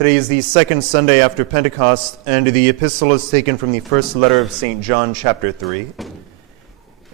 Today is the second Sunday after Pentecost, and the epistle is taken from the first letter of St. John, chapter 3.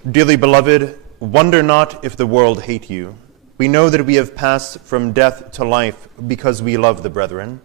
Dearly beloved, wonder not if the world hate you. We know that we have passed from death to life because we love the brethren.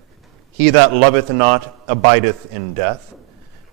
He that loveth not abideth in death.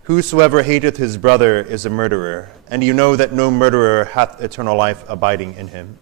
Whosoever hateth his brother is a murderer, and you know that no murderer hath eternal life abiding in him.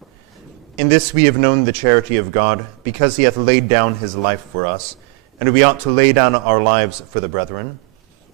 In this we have known the charity of God, because he hath laid down his life for us and we ought to lay down our lives for the brethren.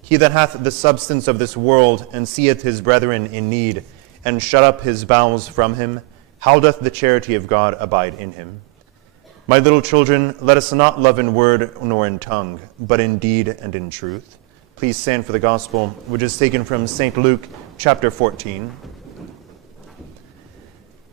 He that hath the substance of this world, and seeth his brethren in need, and shut up his bowels from him, how doth the charity of God abide in him? My little children, let us not love in word nor in tongue, but in deed and in truth. Please stand for the gospel, which is taken from St. Luke chapter 14.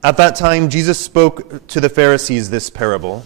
At that time, Jesus spoke to the Pharisees this parable.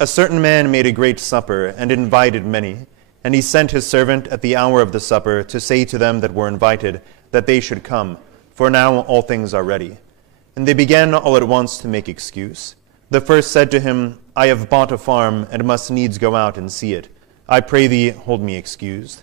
A certain man made a great supper and invited many, and he sent his servant at the hour of the supper to say to them that were invited that they should come, for now all things are ready. And they began all at once to make excuse. The first said to him, I have bought a farm and must needs go out and see it. I pray thee, hold me excused.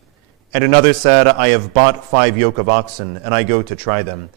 And another said, I have bought five yoke of oxen, and I go to try them.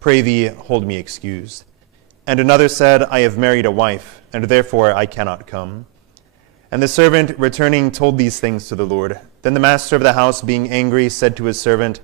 Pray thee, hold me excused. And another said, I have married a wife, and therefore I cannot come. And the servant, returning, told these things to the Lord. Then the master of the house, being angry, said to his servant,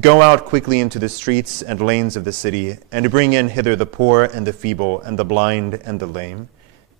Go out quickly into the streets and lanes of the city, and bring in hither the poor and the feeble, and the blind and the lame.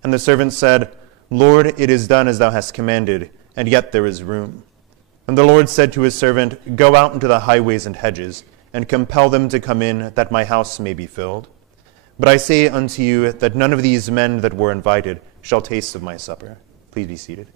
And the servant said, Lord, it is done as thou hast commanded, and yet there is room. And the Lord said to his servant, Go out into the highways and hedges, and compel them to come in, that my house may be filled. But I say unto you that none of these men that were invited shall taste of my supper. Please be seated.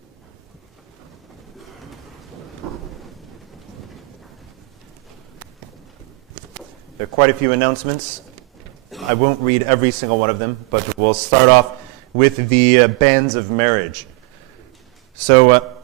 There are quite a few announcements. I won't read every single one of them, but we'll start off with the uh, banns of marriage. So, uh,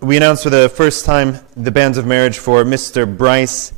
we announced for the first time the banns of marriage for Mr. Bryce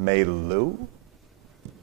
Maylou.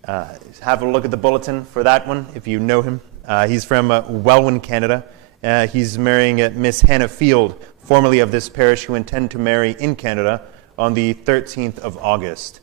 Uh, have a look at the bulletin for that one if you know him. Uh, he's from uh, Welwyn, Canada. Uh, he's marrying uh, Miss Hannah Field, formerly of this parish, who intend to marry in Canada on the 13th of August.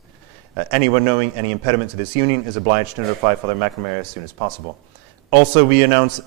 Uh, anyone knowing any impediment to this union is obliged to notify Father McNamara as soon as possible. Also, we announce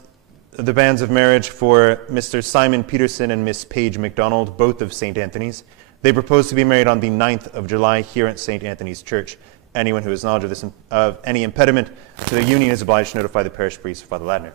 the banns of marriage for Mr. Simon Peterson and Miss Paige McDonald, both of St. Anthony's. They propose to be married on the 9th of July here at St. Anthony's Church. Anyone who has knowledge of, this, of any impediment to the union is obliged to notify the parish priest, Father Ladner.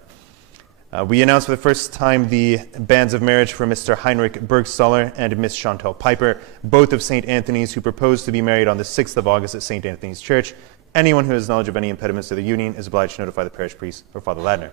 Uh, we announced for the first time the banns of marriage for Mr. Heinrich Bergstaller and Miss Chantal Piper, both of St. Anthony's, who proposed to be married on the 6th of August at St. Anthony's Church. Anyone who has knowledge of any impediments to the union is obliged to notify the parish priest or Father Ladner.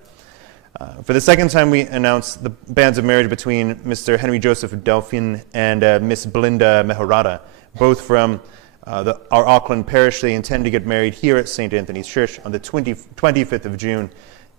Uh, for the second time, we announced the banns of marriage between Mr. Henry Joseph Delphin and uh, Miss Belinda Mejorada, both from uh, the, our Auckland parish, they intend to get married here at St. Anthony's Church on the 20, 25th of June.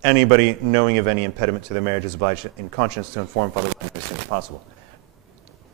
Anybody knowing of any impediment to their marriage is obliged in conscience to inform Father as soon as possible.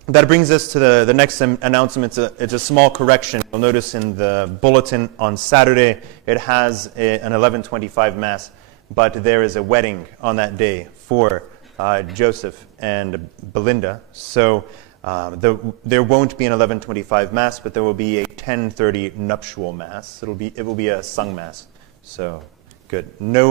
That brings us to the, the next announcement. It's a, it's a small correction. You'll notice in the bulletin on Saturday it has a, an 1125 Mass, but there is a wedding on that day for uh, Joseph and Belinda. So um, the, there won't be an 11:25 mass, but there will be a 10:30 nuptial mass. It'll be it will be a sung mass. So good. No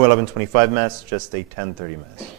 11:25 mass, just a 10:30 mass.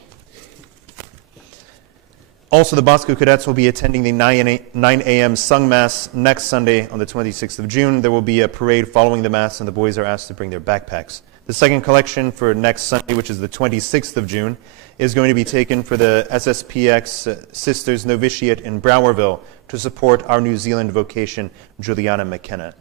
Also, the Bosco cadets will be attending the 9 a.m. sung mass next Sunday on the 26th of June. There will be a parade following the mass, and the boys are asked to bring their backpacks. The second collection for next Sunday, which is the 26th of June, is going to be taken for the SSPX uh, Sisters Novitiate in Browerville to support our New Zealand vocation, Juliana McKenna.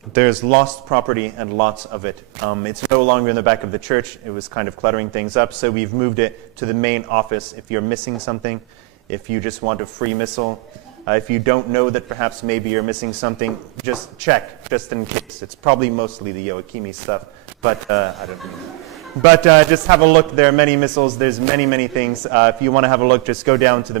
There's lost property and lots of it. Um, it's no longer in the back of the church. It was kind of cluttering things up, so we've moved it to the main office. If you're missing something, if you just want a free missal, uh, if you don't know that perhaps maybe you're missing something, just check, just in case. It's probably mostly the Joachimi stuff, but uh, I don't know. But uh, just have a look. There are many missals. There's many, many things. Uh, if you want to have a look, just go down to the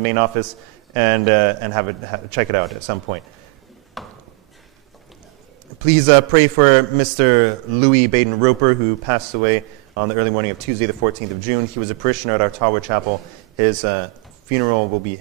main office and, uh, and have it, check it out at some point. Please uh, pray for Mr. Louis Baden Roper, who passed away on the early morning of Tuesday, the 14th of June. He was a parishioner at our Tawa Chapel. His uh, funeral will be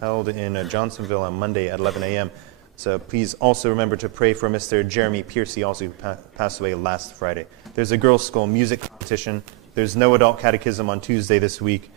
held in uh, Johnsonville on Monday at 11 a.m. So please also remember to pray for Mr. Jeremy Piercy, also who pa- passed away last Friday. There's a girls' school music competition. There's no adult catechism on Tuesday this week.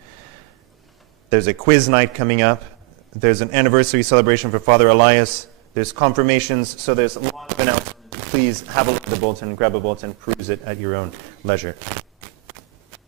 There's a quiz night coming up. There's an anniversary celebration for Father Elias. There's confirmations. So there's a lot of announcements. Please have a look at the bulletin, grab a bulletin, peruse it at your own leisure.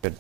Good.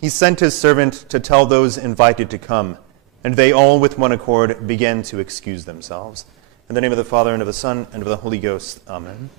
He sent his servant to tell those invited to come, and they all with one accord began to excuse themselves. In the name of the Father, and of the Son, and of the Holy Ghost. Amen.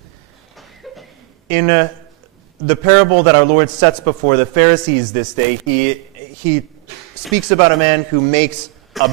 In uh, the parable that our Lord sets before the Pharisees this day, he, he speaks about a man who makes a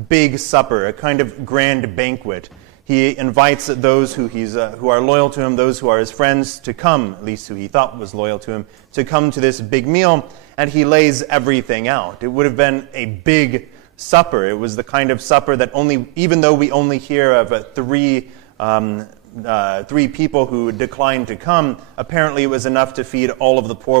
big supper, a kind of grand banquet. He invites those who, he's, uh, who are loyal to him, those who are his friends, to come, at least who he thought was loyal to him, to come to this big meal, and he lays everything out. It would have been a big supper. It was the kind of supper that only, even though we only hear of uh, three um, uh, three people who declined to come, apparently it was enough to feed all of the poor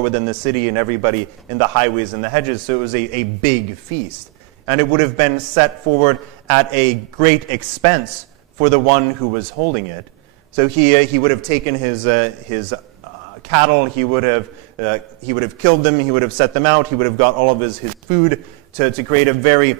within the city and everybody in the highways and the hedges. So it was a, a big feast. And it would have been set forward at a great expense for the one who was holding it. So he, uh, he would have taken his, uh, his uh, cattle, he would, have, uh, he would have killed them, he would have set them out, he would have got all of his, his food to, to create a very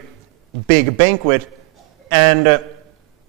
big banquet. And uh,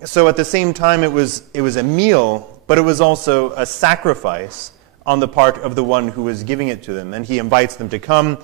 so at the same time, it was, it was a meal, but it was also a sacrifice on the part of the one who was giving it to them. And he invites them to come,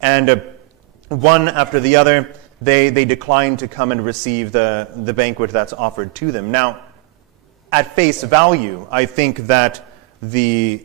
and uh, one after the other, they, they decline to come and receive the, the banquet that's offered to them. Now, at face value, I think that the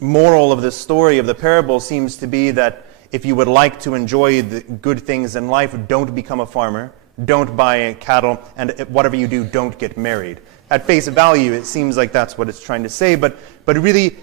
moral of the story of the parable seems to be that if you would like to enjoy the good things in life, don't become a farmer don't buy cattle, and whatever you do, don't get married. At face value, it seems like that's what it's trying to say, but, but really,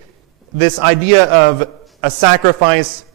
this idea of a sacrifice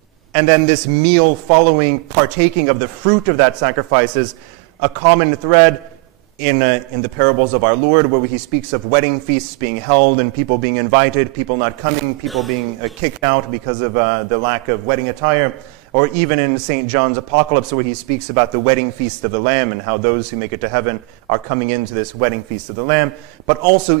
and then this meal following, partaking of the fruit of that sacrifice is a common thread in, uh, in the parables of our Lord, where he speaks of wedding feasts being held and people being invited, people not coming, people being uh, kicked out because of uh, the lack of wedding attire or even in St. John's Apocalypse, where he speaks about the wedding feast of the Lamb and how those who make it to heaven are coming into this wedding feast of the Lamb. But also,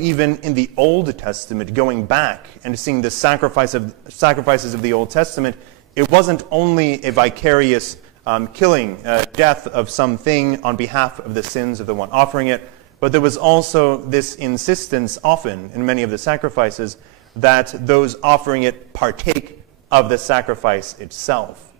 even in the Old Testament, going back and seeing the sacrifice of, sacrifices of the Old Testament, it wasn't only a vicarious um, killing, uh, death of something on behalf of the sins of the one offering it, but there was also this insistence, often in many of the sacrifices, that those offering it partake of the sacrifice itself.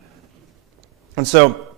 And so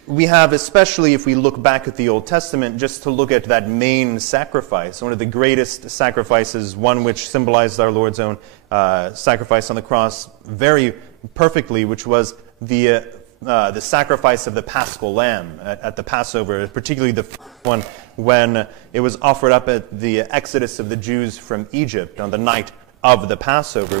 we have, especially if we look back at the Old Testament, just to look at that main sacrifice, one of the greatest sacrifices, one which symbolizes our Lord's own uh, sacrifice on the cross very perfectly, which was the, uh, the sacrifice of the paschal lamb at, at, the Passover, particularly the first one when it was offered up at the exodus of the Jews from Egypt on the night of the Passover.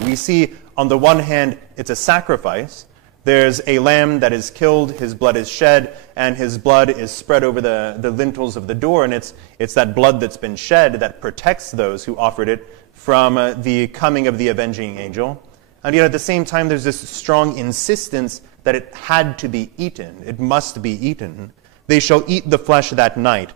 We see, on the one hand, it's a sacrifice there's a lamb that is killed, his blood is shed, and his blood is spread over the, the lintels of the door. And it's, it's that blood that's been shed that protects those who offered it from uh, the coming of the avenging angel. And yet at the same time, there's this strong insistence that it had to be eaten. It must be eaten. They shall eat the flesh that night,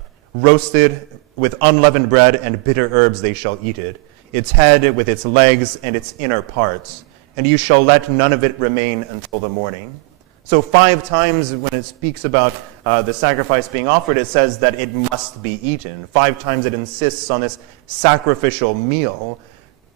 roasted with unleavened bread and bitter herbs they shall eat it, its head with its legs and its inner parts and you shall let none of it remain until the morning. So, five times when it speaks about uh, the sacrifice being offered, it says that it must be eaten. Five times it insists on this sacrificial meal,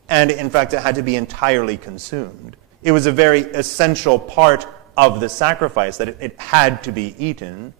and in fact, it had to be entirely consumed. It was a very essential part of the sacrifice that it, it had to be eaten.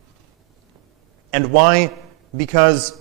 And why? Because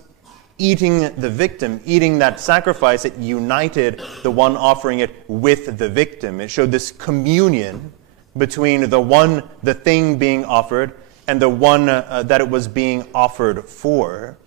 eating the victim, eating that sacrifice, it united the one offering it with the victim. It showed this communion between the one, the thing being offered, and the one uh, that it was being offered for.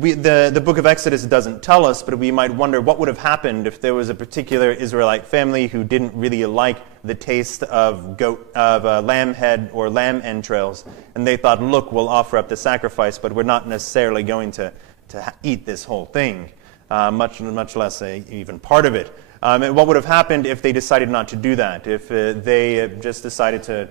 We, the, the book of Exodus doesn't tell us, but we might wonder what would have happened if there was a particular Israelite family who didn't really like the taste of, goat, of uh, lamb head or lamb entrails, and they thought, look, we'll offer up the sacrifice, but we're not necessarily going to, to eat this whole thing, uh, much, much less a, even part of it. Um, what would have happened if they decided not to do that? If uh, they just decided to,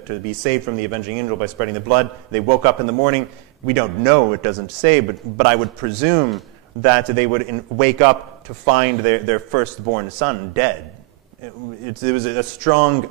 to be saved from the avenging angel by spreading the blood, they woke up in the morning we don't know, it doesn't say, but, but I would presume that they would in, wake up to find their, their firstborn son dead. It, it was a strong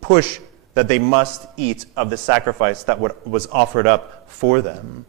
push that they must eat of the sacrifice that would, was offered up for them.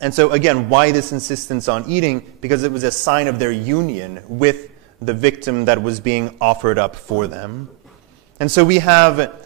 And so, again, why this insistence on eating? Because it was a sign of their union with the victim that was being offered up for them. And so we have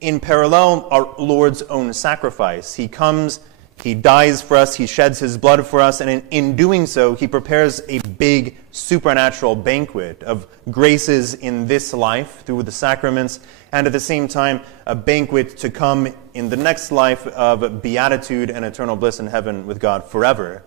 in parallel, our Lord's own sacrifice. He comes, he dies for us, he sheds his blood for us, and in, in, doing so, he prepares a big supernatural banquet of graces in this life through the sacraments, and at the same time, a banquet to come in the next life of beatitude and eternal bliss in heaven with God forever.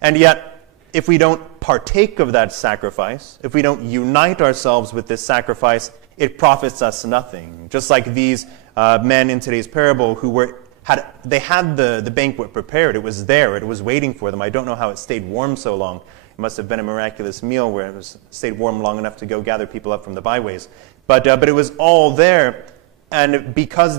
And yet, if we don't partake of that sacrifice, if we don't unite ourselves with this sacrifice, it profits us nothing. Just like these uh, men in today's parable who were had they had the, the banquet prepared. It was there. It was waiting for them. I don't know how it stayed warm so long. It must have been a miraculous meal where it was stayed warm long enough to go gather people up from the byways. But uh, but it was all there, and because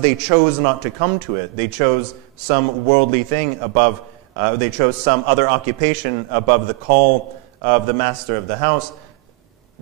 they chose not to come to it, they chose some worldly thing above. Uh, they chose some other occupation above the call of the master of the house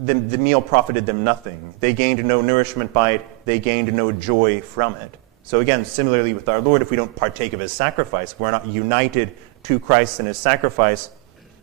the, the meal profited them nothing. They gained no nourishment by it, they gained no joy from it. So, again, similarly with our Lord, if we don't partake of his sacrifice, we're not united to Christ and his sacrifice,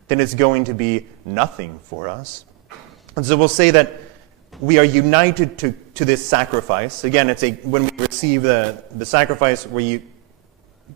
then it's going to be nothing for us. And so we'll say that we are united to, to this sacrifice. Again, it's a, when we receive the, the sacrifice, where you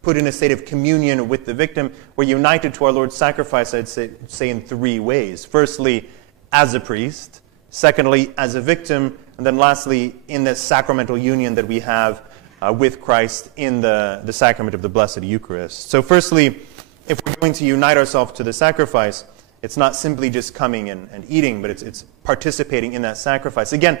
put in a state of communion with the victim, we're united to our Lord's sacrifice, I'd say, say in three ways. Firstly, as a priest, secondly, as a victim, and then lastly, in the sacramental union that we have uh, with Christ in the, the sacrament of the Blessed Eucharist. So, firstly, if we're going to unite ourselves to the sacrifice, it's not simply just coming and, and eating, but it's, it's participating in that sacrifice. Again,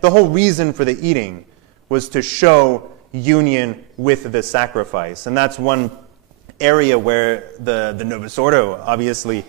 the whole reason for the eating was to show union with the sacrifice. And that's one area where the, the Novus Ordo obviously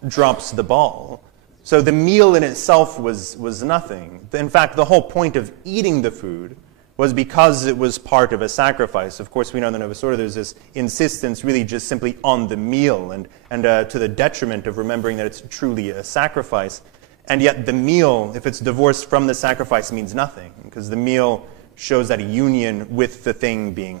drops the ball. So the meal in itself was, was nothing. In fact, the whole point of eating the food was because it was part of a sacrifice. Of course, we know in the Novus Ordo there's this insistence really just simply on the meal and, and uh, to the detriment of remembering that it's truly a sacrifice. And yet, the meal, if it's divorced from the sacrifice, means nothing because the meal shows that a union with the thing being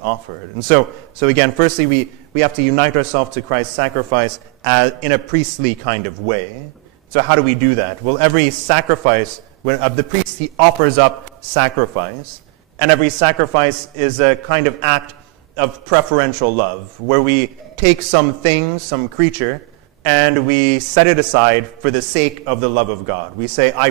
offered. And so, so again, firstly, we, we have to unite ourselves to Christ's sacrifice as, in a priestly kind of way. So, how do we do that? Well, every sacrifice when, of the priest, he offers up sacrifice. And every sacrifice is a kind of act of preferential love, where we take some thing, some creature, and we set it aside for the sake of the love of God. We say, I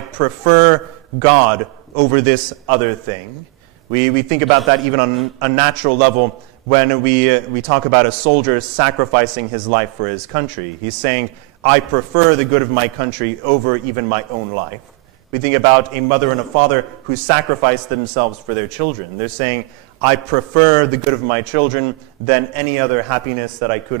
prefer God over this other thing. We, we think about that even on a natural level when we, uh, we talk about a soldier sacrificing his life for his country. He's saying, I prefer the good of my country over even my own life. We think about a mother and a father who sacrifice themselves for their children. They're saying, I prefer the good of my children than any other happiness that I could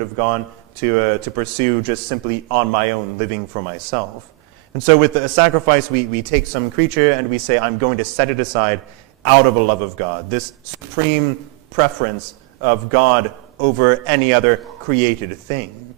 have gone to, uh, to pursue just simply on my own, living for myself. And so, with a sacrifice, we, we take some creature and we say, I'm going to set it aside out of a love of God. This supreme preference of God over any other created thing.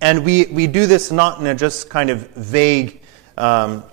And we, we do this not in a just kind of vague, um,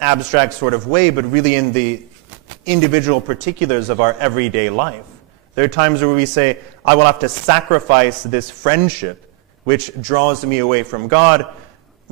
abstract sort of way, but really in the individual particulars of our everyday life. There are times where we say, I will have to sacrifice this friendship, which draws me away from God,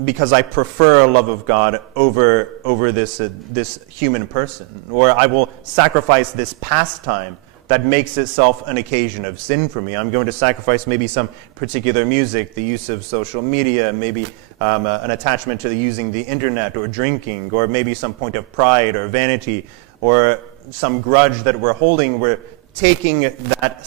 because I prefer a love of God over, over this, uh, this human person. Or I will sacrifice this pastime that makes itself an occasion of sin for me. I'm going to sacrifice maybe some particular music, the use of social media, maybe um, uh, an attachment to the using the internet or drinking, or maybe some point of pride or vanity, or some grudge that we're holding. We're taking that,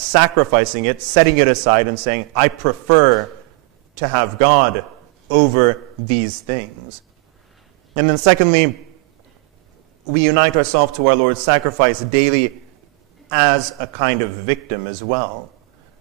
sacrificing it, setting it aside, and saying, I prefer to have God over these things. And then, secondly, we unite ourselves to our Lord's sacrifice daily as a kind of victim as well.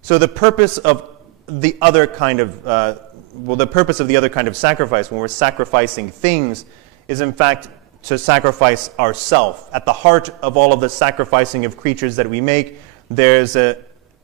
So, the purpose of the other kind of, uh, well, the purpose of the other kind of sacrifice when we're sacrificing things is, in fact, to sacrifice ourself. At the heart of all of the sacrificing of creatures that we make, there's a,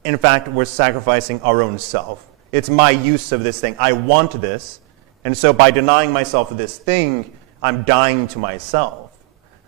in fact, we're sacrificing our own self. It's my use of this thing. I want this. And so by denying myself this thing, I'm dying to myself.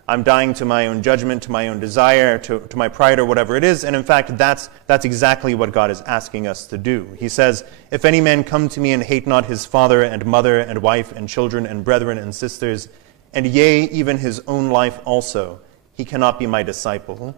I'm dying to my own judgment, to my own desire, to, to my pride, or whatever it is. And in fact, that's, that's exactly what God is asking us to do. He says, If any man come to me and hate not his father and mother and wife and children and brethren and sisters, and yea, even his own life also, he cannot be my disciple.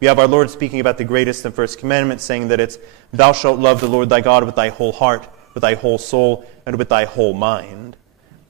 We have our Lord speaking about the greatest and first commandment, saying that it's, Thou shalt love the Lord thy God with thy whole heart, with thy whole soul, and with thy whole mind.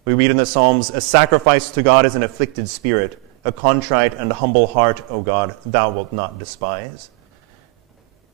We read in the Psalms, A sacrifice to God is an afflicted spirit, a contrite and humble heart, O God, thou wilt not despise.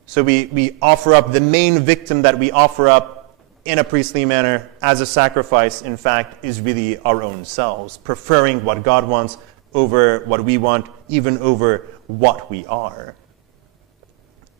So we, we offer up the main victim that we offer up in a priestly manner as a sacrifice, in fact, is really our own selves, preferring what God wants over what we want, even over what we are.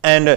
And uh,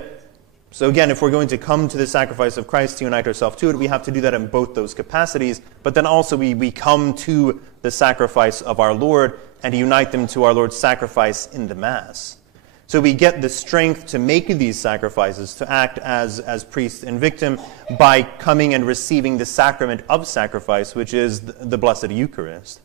so, again, if we're going to come to the sacrifice of Christ to unite ourselves to it, we have to do that in both those capacities. But then also, we, we come to the sacrifice of our Lord and unite them to our Lord's sacrifice in the Mass. So we get the strength to make these sacrifices, to act as, as priest and victim, by coming and receiving the sacrament of sacrifice, which is the Blessed Eucharist.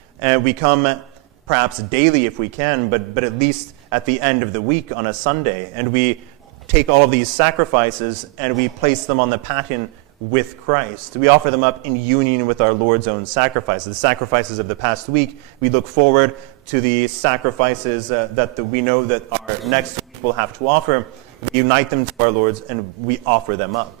And we come perhaps daily if we can, but, but at least at the end of the week on a Sunday. And we take all of these sacrifices and we place them on the paten with Christ. We offer them up in union with our Lord's own sacrifices. The sacrifices of the past week, we look forward to the sacrifices uh, that the, we know that our next week will have to offer. We unite them to our Lord's and we offer them up.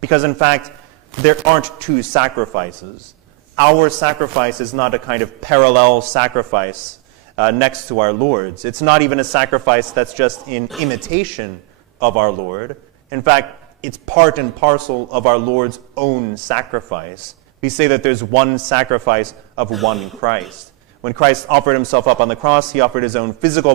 Because in fact, there aren't two sacrifices. Our sacrifice is not a kind of parallel sacrifice uh, next to our Lord's. It's not even a sacrifice that's just in imitation of our Lord. In fact, it's part and parcel of our Lord's own sacrifice. We say that there's one sacrifice of one Christ. When Christ offered himself up on the cross, he offered his own physical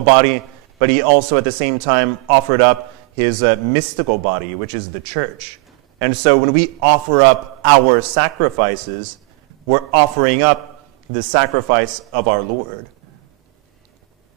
body, but he also at the same time offered up his uh, mystical body, which is the church. And so when we offer up our sacrifices, we're offering up the sacrifice of our Lord.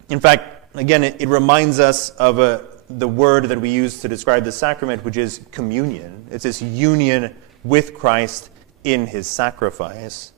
In fact, again, it, it reminds us of a, the word that we use to describe the sacrament, which is communion. It's this union with Christ in his sacrifice.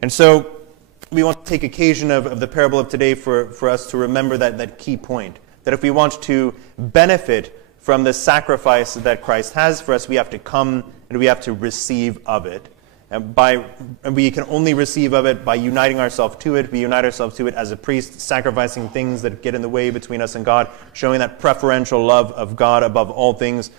And so we want to take occasion of, of the parable of today for, for us to remember that, that key point. That if we want to benefit from the sacrifice that Christ has for us, we have to come and we have to receive of it. And, by, and we can only receive of it by uniting ourselves to it. We unite ourselves to it as a priest, sacrificing things that get in the way between us and God, showing that preferential love of God above all things,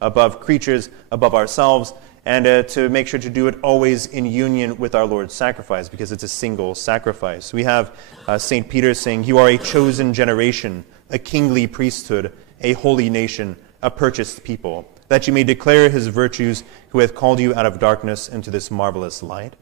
above creatures, above ourselves, and uh, to make sure to do it always in union with our Lord's sacrifice, because it's a single sacrifice. We have uh, St. Peter saying, You are a chosen generation, a kingly priesthood, a holy nation, a purchased people that you may declare his virtues, who hath called you out of darkness into this marvelous light.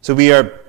So we are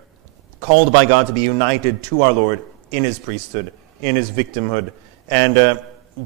called by God to be united to our Lord in his priesthood, in his victimhood, and uh,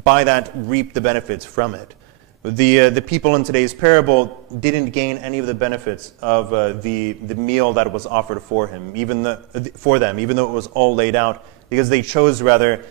by that reap the benefits from it. The, uh, the people in today's parable didn't gain any of the benefits of uh, the, the meal that was offered for him, even the, for them, even though it was all laid out, because they chose rather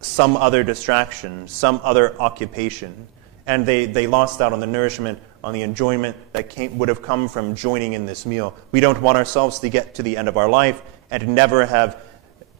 some other distraction, some other occupation and they, they lost out on the nourishment, on the enjoyment that came, would have come from joining in this meal. We don't want ourselves to get to the end of our life and never have,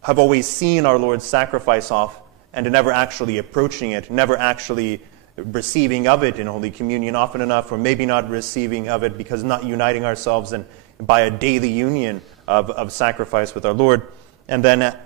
have always seen our Lord's sacrifice off and never actually approaching it, never actually receiving of it in Holy Communion often enough, or maybe not receiving of it because not uniting ourselves and by a daily union of, of sacrifice with our Lord. And then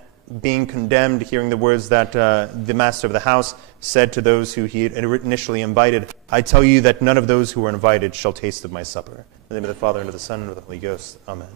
being condemned, hearing the words that uh, the master of the house said to those who he had initially invited I tell you that none of those who were invited shall taste of my supper. In the name of the Father, and of the Son, and of the Holy Ghost. Amen.